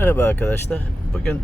Merhaba arkadaşlar. Bugün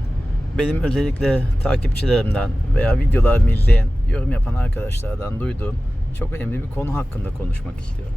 benim özellikle takipçilerimden veya videolarımı izleyen, yorum yapan arkadaşlardan duyduğum çok önemli bir konu hakkında konuşmak istiyorum.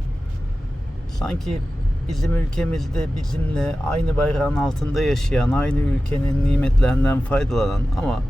Sanki bizim ülkemizde bizimle aynı bayrağın altında yaşayan, aynı ülkenin nimetlerinden faydalanan ama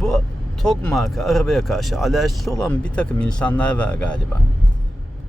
bu TOG marka arabaya karşı alerjisi olan bir takım insanlar var galiba.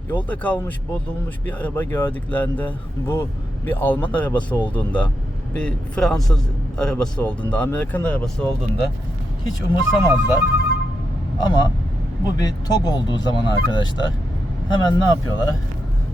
Yolda kalmış, bozulmuş bir araba gördüklerinde bu bir Alman arabası olduğunda, bir Fransız arabası olduğunda, Amerikan arabası olduğunda hiç umursamazlar. Ama bu bir TOG olduğu zaman arkadaşlar hemen ne yapıyorlar?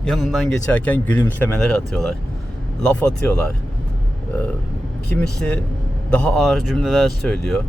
Yanından geçerken gülümsemeler atıyorlar. Laf atıyorlar. Ee, kimisi daha ağır cümleler söylüyor.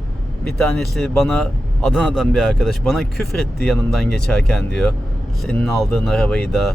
Bir tanesi bana Adana'dan bir arkadaş bana küfretti yanımdan geçerken diyor. Senin aldığın arabayı da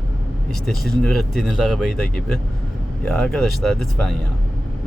işte sizin ürettiğiniz arabayı da gibi. Ya arkadaşlar lütfen ya.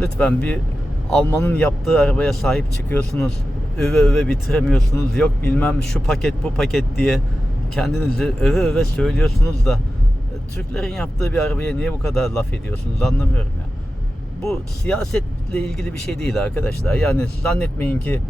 Lütfen bir Alman'ın yaptığı arabaya sahip çıkıyorsunuz. Öve öve bitiremiyorsunuz. Yok bilmem şu paket bu paket diye kendinizi öve öve söylüyorsunuz da e, Türklerin yaptığı bir arabaya niye bu kadar laf ediyorsunuz anlamıyorum ya. Bu siyasetle ilgili bir şey değil arkadaşlar. Yani zannetmeyin ki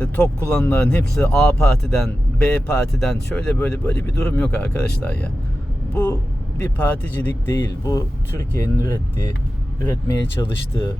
e, TOK kullananların hepsi A partiden, B partiden şöyle böyle böyle bir durum yok arkadaşlar ya. Bu bir particilik değil. Bu Türkiye'nin ürettiği, üretmeye çalıştığı,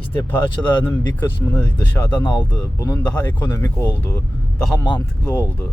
işte parçalarının bir kısmını dışarıdan aldığı, bunun daha ekonomik olduğu, daha mantıklı olduğu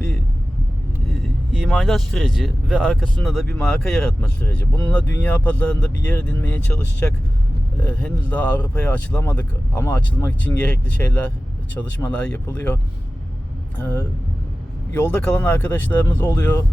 bir e, imalat süreci ve arkasında da bir marka yaratma süreci. Bununla dünya pazarında bir yer edinmeye çalışacak e, henüz daha Avrupa'ya açılamadık ama açılmak için gerekli şeyler, çalışmalar yapılıyor. E, yolda kalan arkadaşlarımız oluyor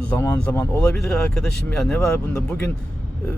zaman zaman. Olabilir arkadaşım ya ne var bunda? Bugün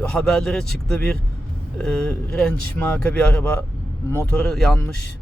haberlere çıktı bir Range marka bir araba motoru yanmış.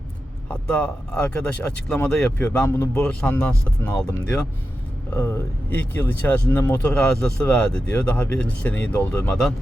Hatta arkadaş açıklamada yapıyor. Ben bunu Borusan'dan satın aldım diyor. Ee, ilk yıl içerisinde motor arızası verdi diyor. Daha birinci seneyi doldurmadan.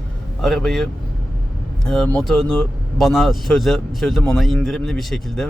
Arabayı e, motorunu bana söze, sözüm ona indirimli bir şekilde e,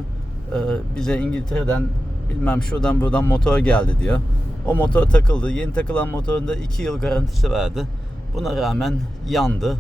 bize İngiltere'den bilmem şuradan buradan motor geldi diyor. O motor takıldı. Yeni takılan motorunda 2 yıl garantisi verdi. Buna rağmen yandı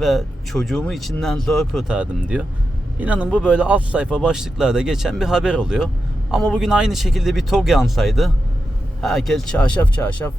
ve çocuğumu içinden zor kurtardım diyor. İnanın bu böyle alt sayfa başlıklarda geçen bir haber oluyor. Ama bugün aynı şekilde bir TOG yansaydı herkes çarşaf çarşaf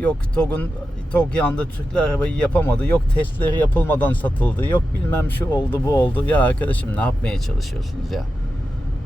yok TOG'un TOG yandı Türkler arabayı yapamadı yok testleri yapılmadan satıldı yok bilmem şu oldu bu oldu ya arkadaşım ne yapmaya çalışıyorsunuz ya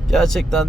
gerçekten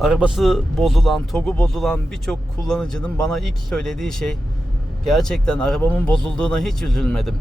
arabası bozulan TOG'u bozulan birçok kullanıcının bana ilk söylediği şey gerçekten arabamın bozulduğuna hiç üzülmedim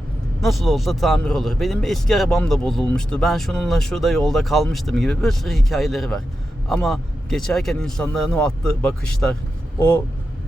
nasıl olsa tamir olur benim eski arabam da bozulmuştu ben şununla şurada yolda kalmıştım gibi bir sürü hikayeleri var ama geçerken insanların o attığı bakışlar o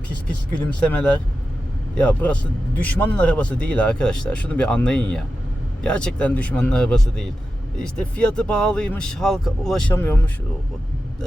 pis pis gülümsemeler ya burası düşmanın arabası değil arkadaşlar. Şunu bir anlayın ya. Gerçekten düşmanın arabası değil. İşte fiyatı pahalıymış, halk ulaşamıyormuş.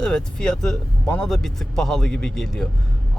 Evet fiyatı bana da bir tık pahalı gibi geliyor.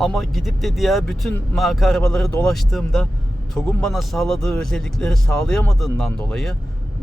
Ama gidip de diğer bütün marka arabaları dolaştığımda TOG'un bana sağladığı özellikleri sağlayamadığından dolayı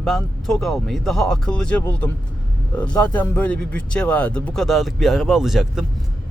ben TOG almayı daha akıllıca buldum. Zaten böyle bir bütçe vardı. Bu kadarlık bir araba alacaktım.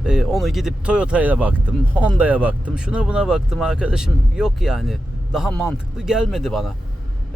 Ee, onu gidip Toyota'ya baktım, Honda'ya baktım, şuna buna baktım arkadaşım. Yok yani. Daha mantıklı gelmedi bana.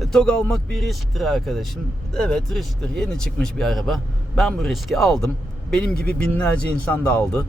E, TOG almak bir risktir arkadaşım. Evet risktir. Yeni çıkmış bir araba. Ben bu riski aldım. Benim gibi binlerce insan da aldı.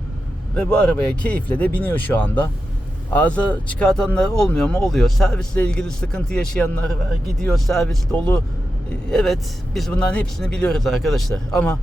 Ve bu arabaya keyifle de biniyor şu anda. Arıza çıkartanlar olmuyor mu? Oluyor. Servisle ilgili sıkıntı yaşayanlar var. Gidiyor servis dolu. E, Evet biz bunların hepsini biliyoruz arkadaşlar. Ama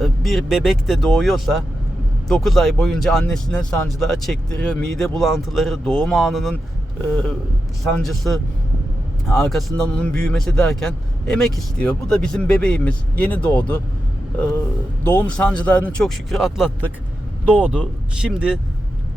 e, bir bebek de doğuyorsa 9 ay boyunca annesine sancılar çektiriyor. Mide bulantıları, doğum anının e, sancısı, arkasından onun büyümesi derken emek istiyor. Bu da bizim bebeğimiz. Yeni doğdu. E, doğum sancılarını çok şükür atlattık. Doğdu. Şimdi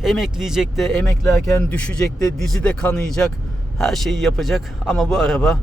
emekleyecek de, emeklerken düşecek de, dizi de kanayacak. Her şeyi yapacak. Ama bu araba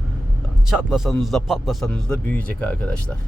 çatlasanız da patlasanız da büyüyecek arkadaşlar.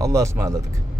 Allah'a ısmarladık.